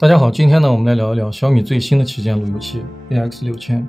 大家好，今天呢，我们来聊一聊小米最新的旗舰路由器 AX 六千。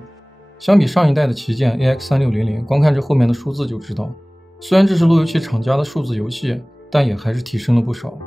相比上一代的旗舰 AX 三六零零，光看这后面的数字就知道，虽然这是路由器厂家的数字游戏，但也还是提升了不少。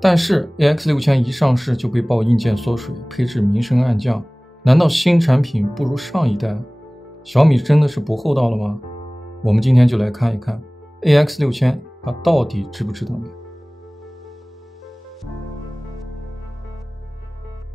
但是 AX 六千一上市就被曝硬件缩水，配置明升暗降，难道新产品不如上一代？小米真的是不厚道了吗？我们今天就来看一看 AX 六千它到底值不值得买。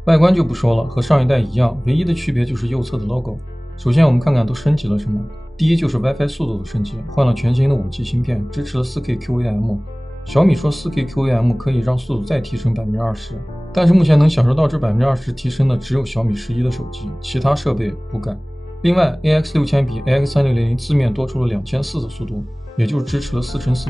外观就不说了，和上一代一样，唯一的区别就是右侧的 logo。首先，我们看看都升级了什么。第一就是 WiFi 速度的升级，换了全新的 5G 芯片，支持了 4K QAM。小米说 4K QAM 可以让速度再提升百分之二十，但是目前能享受到这百分之二十提升的只有小米十一的手机，其他设备不敢。另外，AX 六千比 AX 三六零零字面多出了两千四的速度，也就是支持了四乘四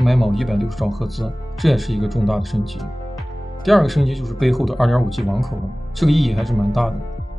MIMO 一百六十兆赫兹，这也是一个重大的升级。第二个升级就是背后的 2.5G 网口了，这个意义还是蛮大的。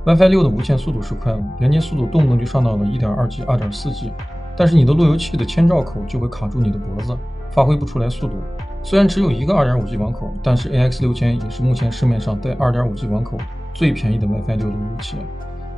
WiFi 六的无线速度是快了，连接速度动不动就上到了 1.2G、2.4G，但是你的路由器的千兆口就会卡住你的脖子，发挥不出来速度。虽然只有一个 2.5G 网口，但是 AX 六千也是目前市面上带 2.5G 网口最便宜的 WiFi 六路由器。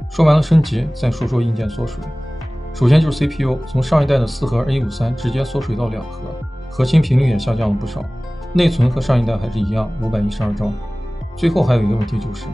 说完了升级，再说说硬件缩水。首先就是 CPU，从上一代的四核 A53 直接缩水到两核，核心频率也下降了不少。内存和上一代还是一样，五百一十二兆。最后还有一个问题就是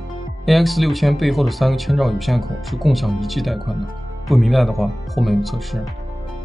，AX 六千背后的三个千兆有线口是共享一 G 带宽的。不明白的话，后面有测试。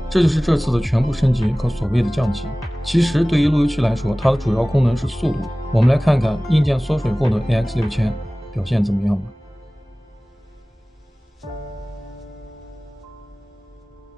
这就是这次的全部升级和所谓的降级。其实对于路由器来说，它的主要功能是速度。我们来看看硬件缩水后的 AX 六千表现怎么样吧。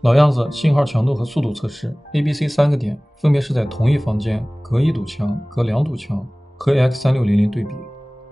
老样子，信号强度和速度测试，A、B、C 三个点分别是在同一房间隔一堵墙、隔两堵墙和 AX 三六零零对比。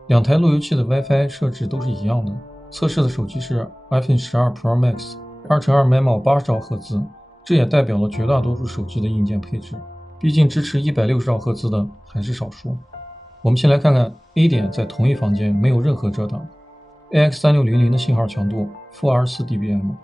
两台路由器的 WiFi 设置都是一样的。测试的手机是 iPhone 十二 Pro Max，二乘二 MIMO 八十兆赫兹，这也代表了绝大多数手机的硬件配置。毕竟支持一百六十兆赫兹的还是少数。我们先来看看 A 点在同一房间没有任何遮挡，AX 三六零零的信号强度负二十四 dBm。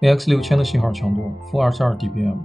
AX 六千的信号强度负二十二 dBm。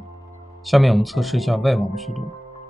下面我们测试一下外网的速度。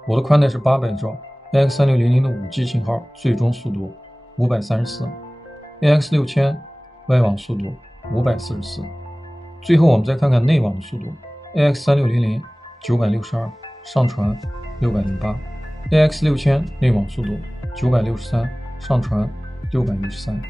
我的宽带是八百兆，AX 三六零零的五 G 信号最终速度五百三十四，AX 六千外网速度五百四十四。最后我们再看看内网的速度，AX 三六零零九百六十二，上传六百零八；AX 六千内网速度九百六十三，上传六百一十三。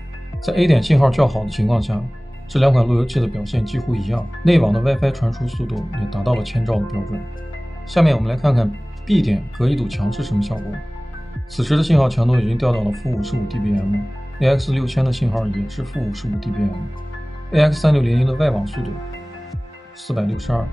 在 A 点信号较好的情况下。这两款路由器的表现几乎一样，内网的 WiFi 传输速度也达到了千兆的标准。下面我们来看看 B 点隔一堵墙是什么效果。此时的信号强度已经掉到了负五十五 dBm，AX 六千的信号也是负五十五 dBm，AX 三六零零的外网速度四百六十二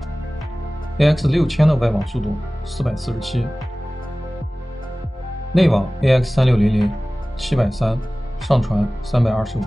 ，AX 六千的外网速度四百四十七，内网 AX 三六零零七百三，上传三百二十五。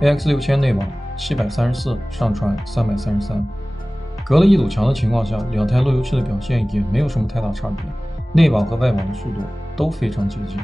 AX 六千内网七百三十四，上传三百三十三。隔了一堵墙的情况下，两台路由器的表现也没有什么太大差别，内网和外网的速度都非常接近。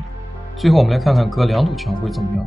最后我们来看看隔两堵墙会怎么样。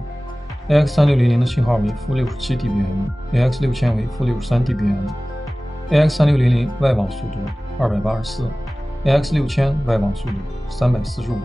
AX 三六零零的信号为负六十七 dBm，AX 六千为负六十三 dBm。AX 三六零零外网速度二百八十四，AX 六千外网速度三百四十五。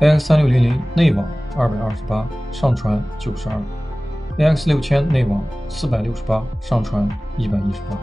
AX 三六零零内网二百二十八，上传九十二；AX 六千内网四百六十八，上传一百一十八。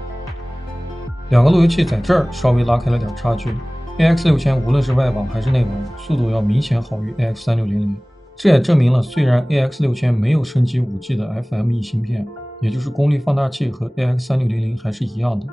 两个路由器在这儿稍微拉开了点差距。AX 六千无论是外网还是内网，速度要明显好于 AX 三六零零。这也证明了，虽然 AX 六千没有升级五 G 的 FME 芯片，也就是功率放大器和 AX 三六零零还是一样的，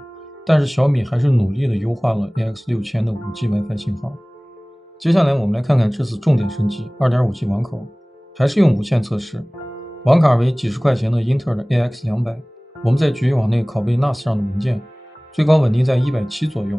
但是小米还是努力的优化了 AX 六千的五 G WiFi 信号。接下来我们来看看这次重点升级 2.5G 网口，还是用无线测试，网卡为几十块钱的英特尔的 AX 两百。我们在局域网内拷贝 NAS 上的文件，最高稳定在一百七左右。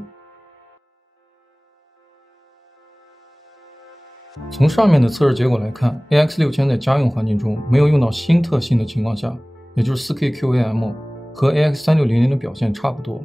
从上面的测试结果来看，AX 六千在家用环境中没有用到新特性的情况下，也就是 4K QAM，和 AX 三六零零的表现差不多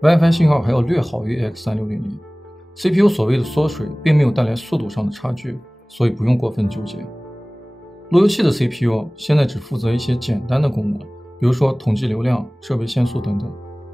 ，WiFi 信号还要略好于 AX 三六零零。CPU 所谓的缩水并没有带来速度上的差距，所以不用过分纠结。路由器的 CPU 现在只负责一些简单的功能，比如说统计流量、设备限速等等，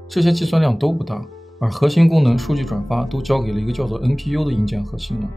这些计算量都不大。而核心功能数据转发都交给了一个叫做 NPU 的硬件核心了，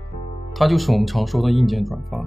它就是我们常说的硬件转发。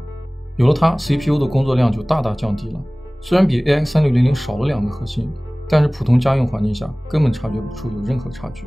有了它，CPU 的工作量就大大降低了。虽然比 AX 三六零零少了两个核心，但是普通家用环境下根本察觉不出有任何差距。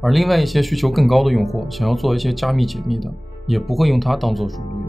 而另外一些需求更高的用户，想要做一些加密解密的，也不会用它当做主力。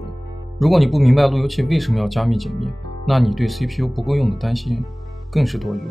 如果你不明白路由器为什么要加密解密，那你对 CPU 不够用的担心更是多余。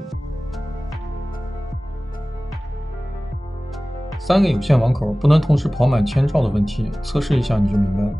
三个有线网口不能同时跑满千兆的问题，测试一下你就明白了。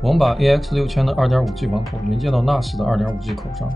我们把 AX 六千的 2.5G 网口连接到 NAS 的 2.5G 口上，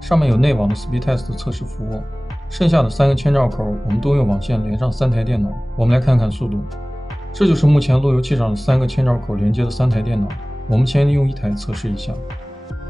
上面有内网的 Speedtest 测试服务。剩下的三个千兆口，我们都用网线连上三台电脑。我们来看看速度，这就是目前路由器上的三个千兆口连接的三台电脑。我们先用一台测试一下，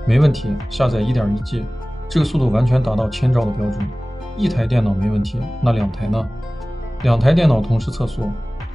没问题，下载 1.1G，这个速度完全达到千兆的标准。一台电脑没问题，那两台呢？两台电脑同时测速，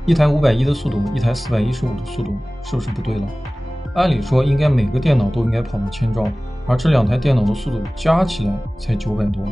一台五百一的速度，一台四百一十五的速度，是不是不对了？按理说应该每个电脑都应该跑到千兆，而这两台电脑的速度加起来才九百多。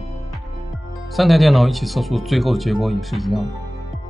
三台电脑一起测速，最后的结果也是一样。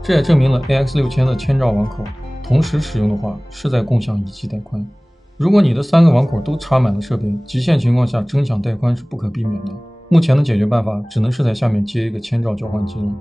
这也证明了 AX 六千的千兆网口同时使用的话，是在共享一 G 带宽。如果你的三个网口都插满了设备，极限情况下争抢带宽是不可避免的。目前的解决办法只能是在下面接一个千兆交换机了。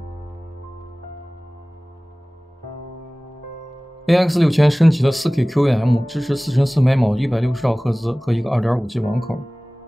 AX 六千升级了 4K QAM，支持4乘4 MIMO 160兆赫兹和一个 2.5G 网口。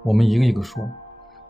我们一个一个说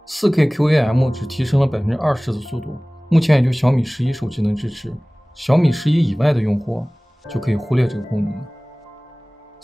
，4K QAM 只提升了百分之二十的速度，目前也就小米十一手机能支持，小米十一以外的用户就可以忽略这个功能了。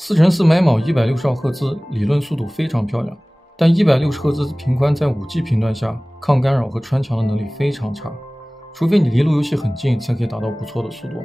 4乘4 MIMO 160兆赫兹理论速度非常漂亮，但一百六十赫兹频宽在 5G 频段下抗干扰和穿墙的能力非常差，除非你离路由器很近，才可以达到不错的速度。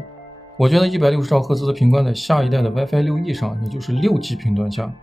我觉得一百六十兆赫兹的频宽在下一代的 WiFi 六 E 上，也就是六 G 频段下，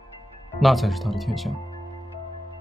那才是它的天下。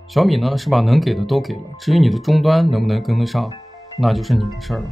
小米呢是把能给的都给了，至于你的终端能不能跟得上，那就是你的事儿了。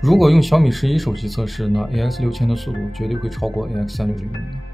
如果用小米十一手机测试，那 AX 六千的速度绝对会超过 AX 三六零零的。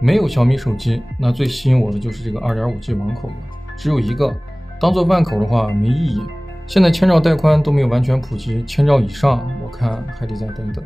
没有小米手机，那最吸引我的就是这个二点五 G 网口了，只有一个，当做万口的话没意义。现在千兆带宽都没有完全普及，千兆以上我看还得再等等。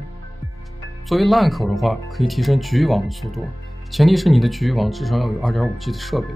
作为 LAN 口的话，可以提升局域网的速度，前提是你的局域网至少要有 2.5G 的设备。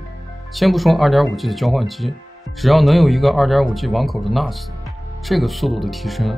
先不说 2.5G 的交换机，只要能有一个 2.5G 网口的 NAS，这个速度的提升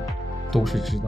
都是值的。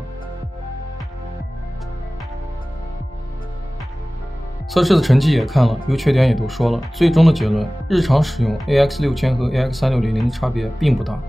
测试的成绩也看了，优缺点也都说了，最终的结论：日常使用 AX 六千和 AX 三六零零的差别并不大，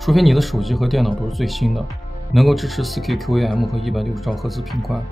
除非你的手机和电脑都是最新的，能够支持 4K QAM 和160兆赫兹频宽。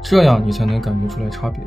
这样你才能感觉出来差别。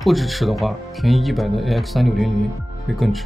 不支持的话，便宜一百的 AX 三六零零会更值。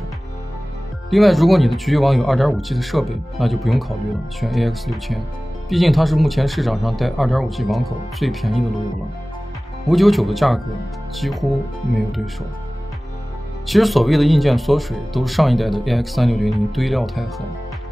另外，如果你的局域网有 2.5G 的设备，那就不用考虑了，选 AX 六千，毕竟它是目前市场上带 2.5G 网口最便宜的路由了。五九九的价格几乎没有对手。其实所谓的硬件缩水，都是上一代的 AX 三六零零堆料太狠。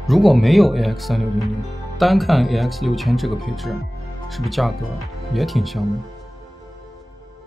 如果没有 AX 三六零零，单看 AX 六千这个配置，是不是价格也挺香的？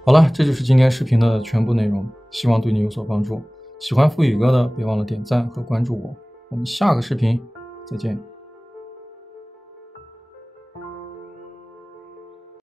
好了，这就是今天视频的全部内容，希望对你有所帮助。喜欢富宇哥的，别忘了点赞和关注我。我们下个视频再见。